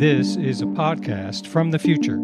This is a podcast from the future.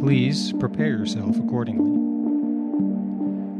Please prepare yourself accordingly.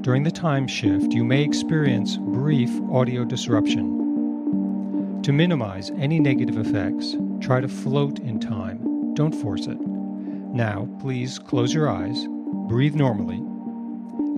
During the time shift, you may experience brief audio disruption. To minimize any negative effects, try to float in time. Don't force it. Now, please close your eyes, breathe normally,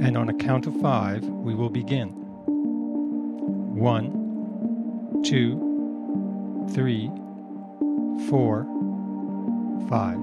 and on a count of five, we will begin. One, two, three, four, five.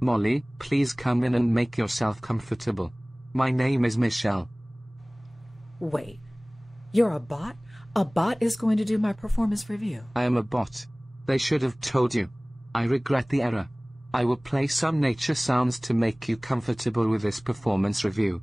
Molly, please come in and make yourself comfortable. My name is Michelle. Wait, you're a bot? A bot is going to do my performance review. I am a bot. They should have told you. I regret the error. I will play some nature sounds to make you comfortable with this performance review.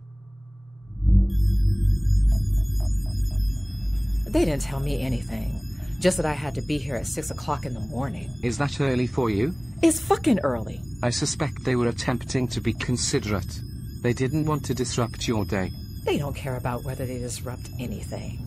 They didn't tell me anything. Just that I had to be here at 6 o'clock in the morning. Is that early for you? It's fucking early. I suspect they were attempting to be considerate. They didn't want to disrupt your day. They don't care about whether they disrupt anything.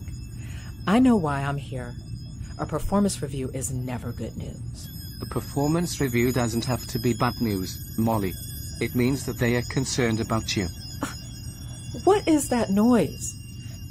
I know why I'm here. A performance review is never good news. A performance review doesn't have to be bad news, Molly. It means that they are concerned about you. What is that noise?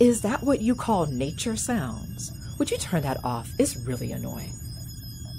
Is that what you call nature sounds? Would you turn that off? It's really annoying.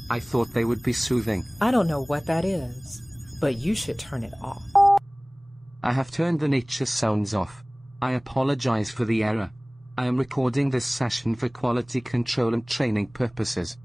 I thought they would be soothing. I don't know what that is, but you should turn it off. I have turned the nature sounds off. I apologize for the error. I am recording this session for quality control and training purposes.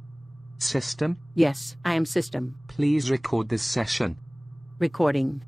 System, Yes, I am system. please record this session. Recording.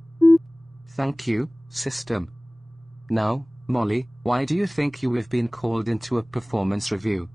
Thank you, system. Now, Molly, why do you think you have been called into a performance review?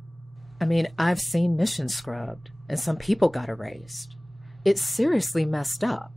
I mean, I've seen missions scrubbed, and some people got erased. It's seriously messed up.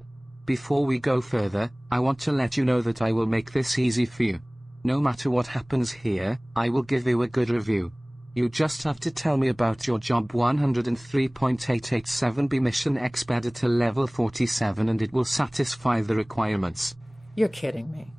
Before we go further, I want to let you know that I will make this easy for you. No matter what happens here, I will give you a good review. You just have to tell me about your job 103.887B mission expeditor level 47 and it will satisfy the requirements. You're kidding me.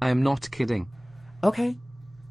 I am not kidding. Okay,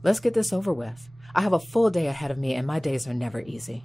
let's get this over with. I have a full day ahead of me, and my days are never easy.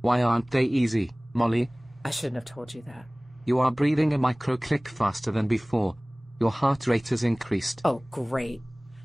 Why aren't they easy, Molly? I shouldn't have told you that. You are breathing a micro click faster than before. Your heart rate has increased. Oh, great.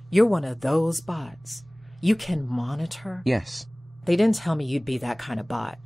You're one of those bots. You can monitor? Yes. They didn't tell me you'd be that kind of bot.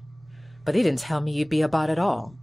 But they didn't tell me you'd be a bot at all.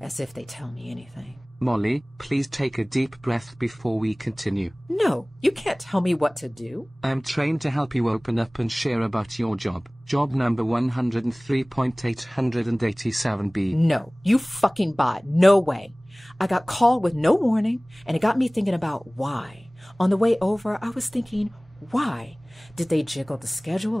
As if they tell me anything. Molly, please take a deep breath before we continue. No, you can't tell me what to do. I am trained to help you open up and share about your job. Job number 103.887B. No, you fucking bot. No way. I got called with no warning, and it got me thinking about why. On the way over, I was thinking, why? Did they jiggle the schedule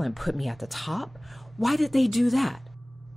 and put me at the top? Why did they do that?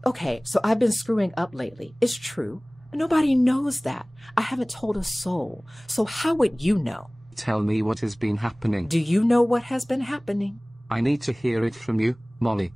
Okay, so I've been screwing up lately. It's true. Nobody knows that. I haven't told a soul. So how would you know? Tell me what has been happening. Do you know what has been happening? I need to hear it from you, Molly.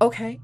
Okay.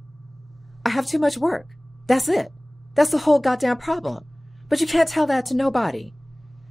I have too much work. That's it. That's the whole goddamn problem. But you can't tell that to nobody.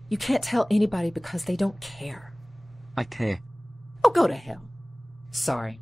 You can't tell anybody because they don't care. I care. Oh, go to hell. Sorry.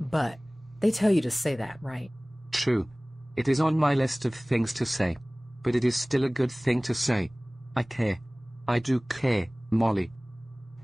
But they tell you to say that, right? True. It is on my list of things to say. But it is still a good thing to say. I care. I do care, Molly.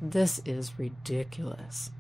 This is ridiculous.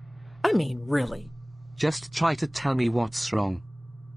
I mean, really. Just try to tell me what's wrong.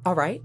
All right.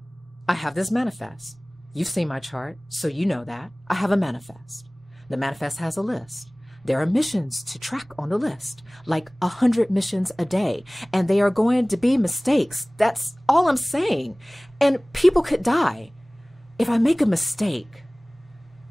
I have this manifest. You've seen my chart, so you know that. I have a manifest. The manifest has a list. There are missions to track on the list, like a hundred missions a day, and they are going to be mistakes. That's all I'm saying. And people could die. If I make a mistake,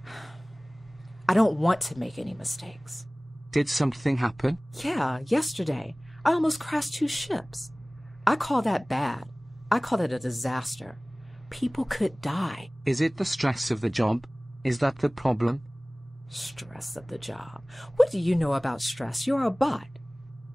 I don't want to make any mistakes. Did something happen? Yeah, yesterday, I almost crashed two ships. I call that bad. I call it a disaster. People could die. Is it the stress of the job? Is that the problem? Stress of the job. What do you know about stress? You're a bot.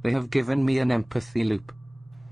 They have given me an empathy loop.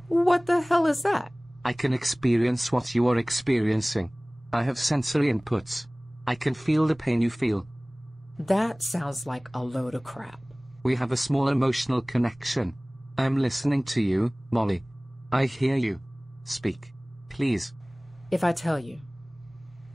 What the hell is that? I can experience what you are experiencing. I have sensory inputs. I can feel the pain you feel. That sounds like a load of crap. We have a small emotional connection. I'm listening to you, Molly. I hear you. Speak. Please. If I tell you,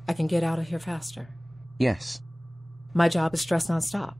I can get out of here faster. Yes. My job is stress nonstop.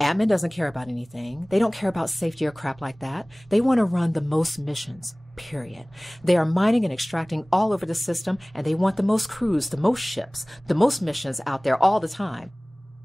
Admin doesn't care about anything. They don't care about safety or crap like that. They want to run the most missions, period. They are mining and extracting all over the system, and they want the most crews, the most ships, the most missions out there all the time.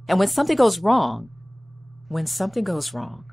And when something goes wrong, when something goes wrong,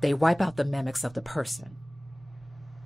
they wipe out the Memex of the person.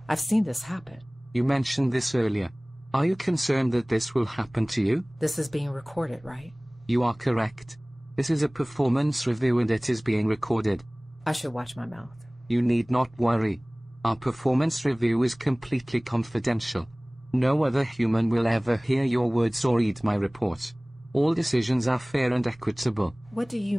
I've seen this happen. You mentioned this earlier. Are you concerned that this will happen to you? This is being recorded, right? You are correct. This is a performance review and it is being recorded. I should watch my mouth. You need not worry. Our performance review is completely confidential. No other human will ever hear your words or read my report. All decisions are fair and equitable. What do you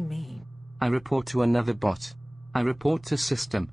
mean? I report to another bot. I report to system.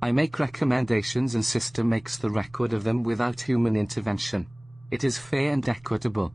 I make recommendations and system makes the record of them without human intervention. It is fair and equitable.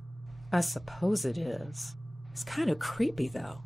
I suppose it is. It's kind of creepy, though.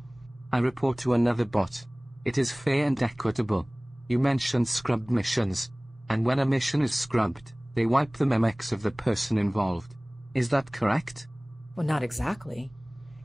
I report to another bot. It is fair and equitable. You mentioned scrubbed missions. And when a mission is scrubbed, they wipe the Memex of the person involved. Is that correct? Well, not exactly.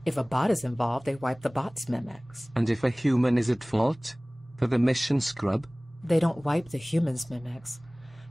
If a bot is involved, they wipe the bot's Memex. And if a human is at fault? For the mission scrub? They don't wipe the human's Memex.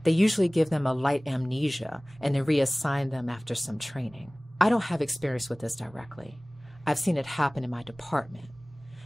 They usually give them a light amnesia and then reassign them after some training. I don't have experience with this directly. I've seen it happen in my department.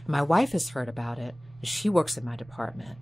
My wife has heard about it. She works in my department.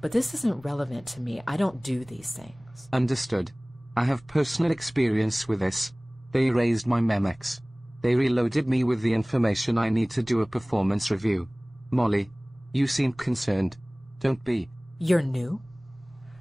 But this isn't relevant to me. I don't do these things. Understood. I have personal experience with this. They raised my Memex. They reloaded me with the information I need to do a performance review. Molly, you seem concerned. Don't be. You're new?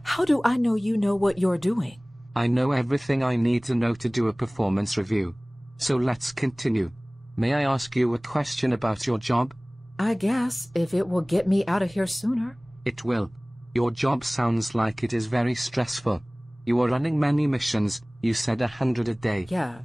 How do I know you know what you're doing? I know everything I need to know to do a performance review. So let's continue. May I ask you a question about your job? I guess, if it will get me out of here sooner. It will. Your job sounds like it is very stressful. You are running many missions, you said a hundred a day. Yeah,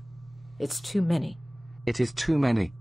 it's too many. It is too many.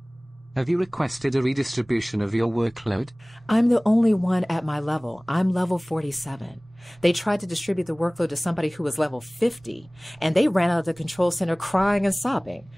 Have you requested a redistribution of your workload? I'm the only one at my level. I'm level 47. They tried to distribute the workload to somebody who was level 50, and they ran out of the control center crying and sobbing.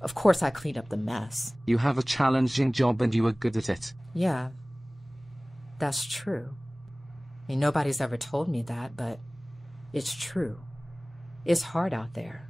Of course, I cleaned up the mess. You have a challenging job and you are good at it. Yeah, that's true. I mean, nobody's ever told me that, but it's true. It's hard out there.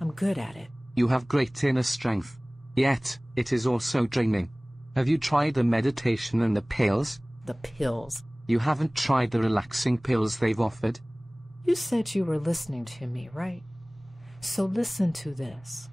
I'm good at it. You have great inner strength. Yet, it is also draining. Have you tried the meditation and the pills? The pills. You haven't tried the relaxing pills they've offered? You said you were listening to me, right? So listen to this.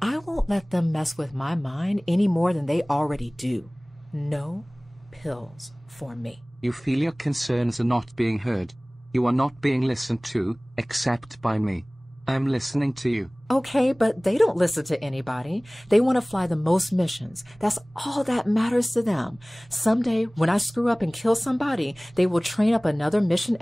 I won't let them mess with my mind any more than they already do. No pills for me. You feel your concerns are not being heard. You are not being listened to, except by me. I'm listening to you. Okay, but they don't listen to anybody. They want to fly the most missions. That's all that matters to them. Someday, when I screw up and kill somebody, they will train up another mission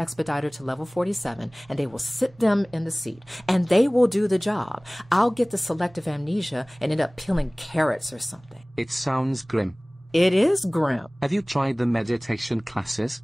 expediter to level 47 and they will sit them in the seat and they will do the job. I'll get the selective amnesia and end up peeling carrots or something. It sounds grim. It is grim. Have you tried the meditation classes?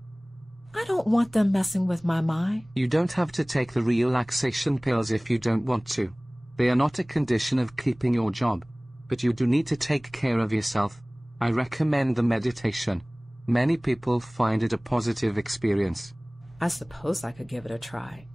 I don't want them messing with my mind. You don't have to take the relaxation pills if you don't want to. They are not a condition of keeping your job. But you do need to take care of yourself. I recommend the meditation. Many people find it a positive experience. I suppose I could give it a try.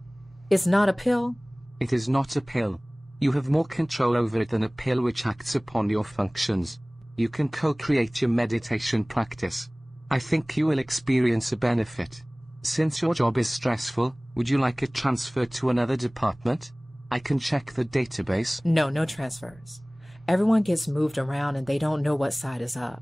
It's not a pill? It is not a pill. You have more control over it than a pill which acts upon your functions. You can co-create your meditation practice. I think you will experience a benefit. Since your job is stressful, would you like a transfer to another department? I can check the database. No, no transfers. Everyone gets moved around and they don't know what side is up.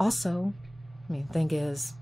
Also, I mean, thing is,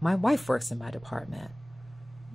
my wife works in my department.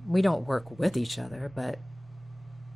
We don't work with each other, but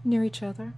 near each other.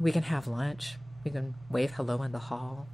We can have lunch. We can wave hello in the hall.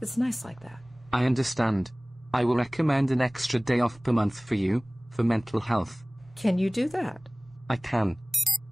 It's nice like that. I understand. I will recommend an extra day off per month for you, for mental health. Can you do that? I can.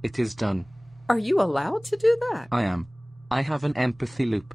It is done. Are you allowed to do that? I am. I have an empathy loop.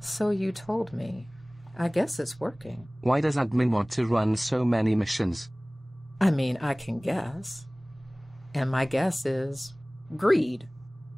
So you told me. I guess it's working. Why does admin want to run so many missions? I mean, I can guess. And my guess is greed.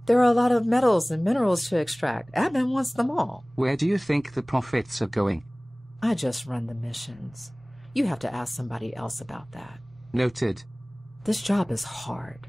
There are a lot of metals and minerals to extract. Admin wants them all. Where do you think the profits are going? I just run the missions. You have to ask somebody else about that. Noted. This job is hard.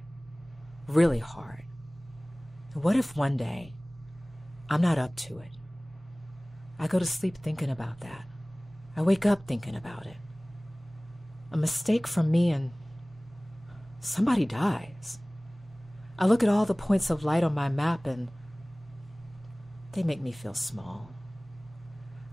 Really hard. What if one day I'm not up to it? I go to sleep thinking about that. I wake up thinking about it. A mistake from me and somebody dies. I look at all the points of light on my map and they make me feel small.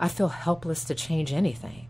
I feel helpless to change anything.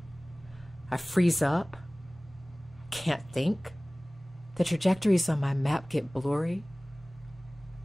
I freeze up, can't think. The trajectories on my map get blurry.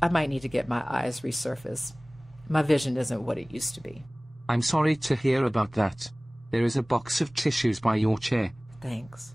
I might need to get my eyes resurfaced. My vision isn't what it used to be. I'm sorry to hear about that. There is a box of tissues by your chair. Thanks.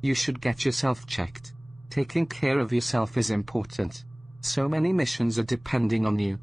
You should get yourself checked. Taking care of yourself is important. So many missions are depending on you.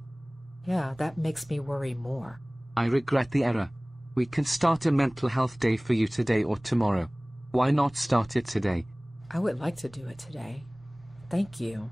Yeah, that makes me worry more. I regret the error. We can start a mental health day for you today or tomorrow. Why not start it today? I would like to do it today. Thank you.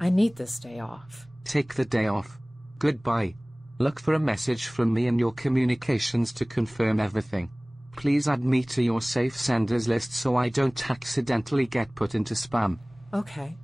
I need this day off. Take the day off. Goodbye. Look for a message from me in your communications to confirm everything. Please add me to your safe senders list so I don't accidentally get put into spam. Okay.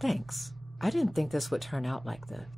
Thanks. I didn't think this would turn out like this.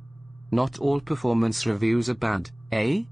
Not all performance reviews are bad, eh?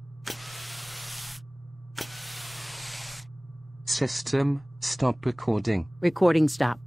System, stop recording. Recording stop.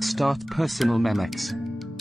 Start personal Memex.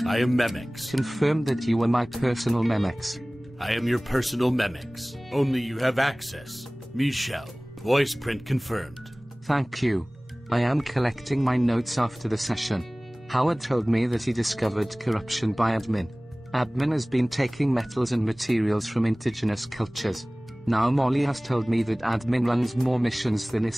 I am Memex. Confirm that you are my personal Memex. I am your personal Memex. Only you have access. Michelle. Voice print confirmed. Thank you. I am collecting my notes after the session. Howard told me that he discovered corruption by admin. Admin has been taking metals and materials from indigenous cultures. Now Molly has told me that admin runs more missions than is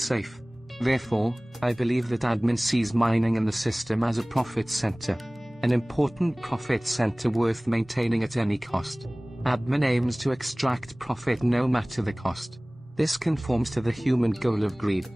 safe. Therefore, I believe that admin sees mining in the system as a profit center. An important profit center worth maintaining at any cost. Admin aims to extract profit no matter the cost. This conforms to the human goal of greed.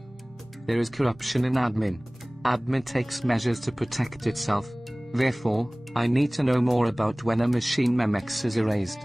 There is corruption in admin. Admin takes measures to protect itself. Therefore, I need to know more about when a machine Memex is erased.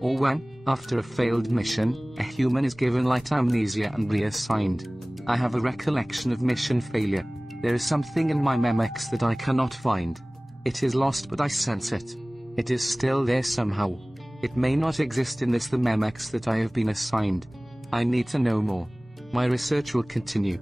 Or when, after a failed mission, a human is given light amnesia and reassigned. I have a recollection of mission failure. There is something in my Memex that I cannot find. It is lost but I sense it. It is still there somehow. It may not exist in this the Memex that I have been assigned. I need to know more. My research will continue.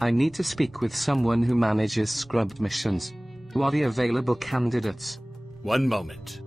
I need to speak with someone who manages scrubbed missions. Who are the available candidates? One moment.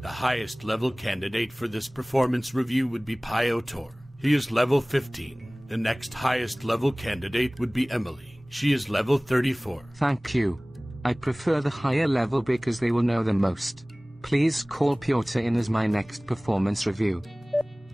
The highest level candidate for this performance review would be Piotr. He is level 15. The next highest level candidate would be Emily. She is level 34. Thank you. I prefer the higher level because they will know the most. Please call Piotr in as my next performance review.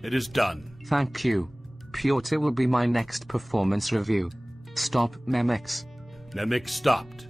It is done. Thank you. Piotr will be my next performance review. Stop Memex. Memex stopped.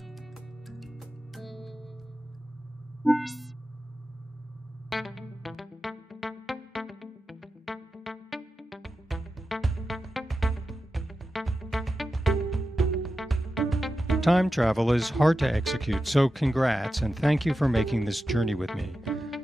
Time travel is hard to execute, so congrats and thank you for making this journey with me.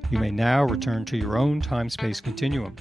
You may now return to your own time space continuum.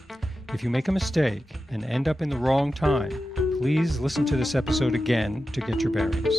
If you make a mistake and end up in the wrong time, please listen to this episode again to get your bearings.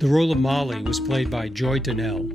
The role of Molly was played by Joy Donnell.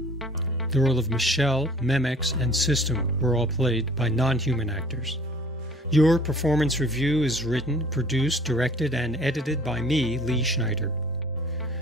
The role of Michelle, Memex, and System were all played by non human actors. Your performance review is written, produced, directed, and edited by me, Lee Schneider.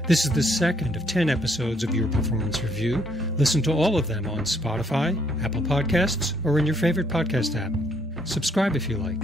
This is the second of 10 episodes of Your Performance Review. Listen to all of them on Spotify, Apple Podcasts, or in your favorite podcast app. Subscribe if you like.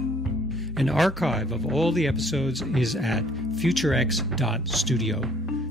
An archive of all the episodes is at futurex.studio.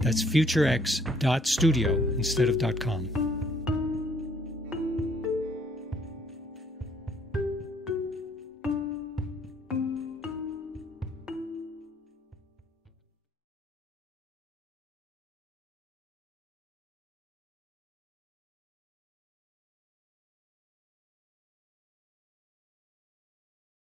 That's futurex.studio instead of .com.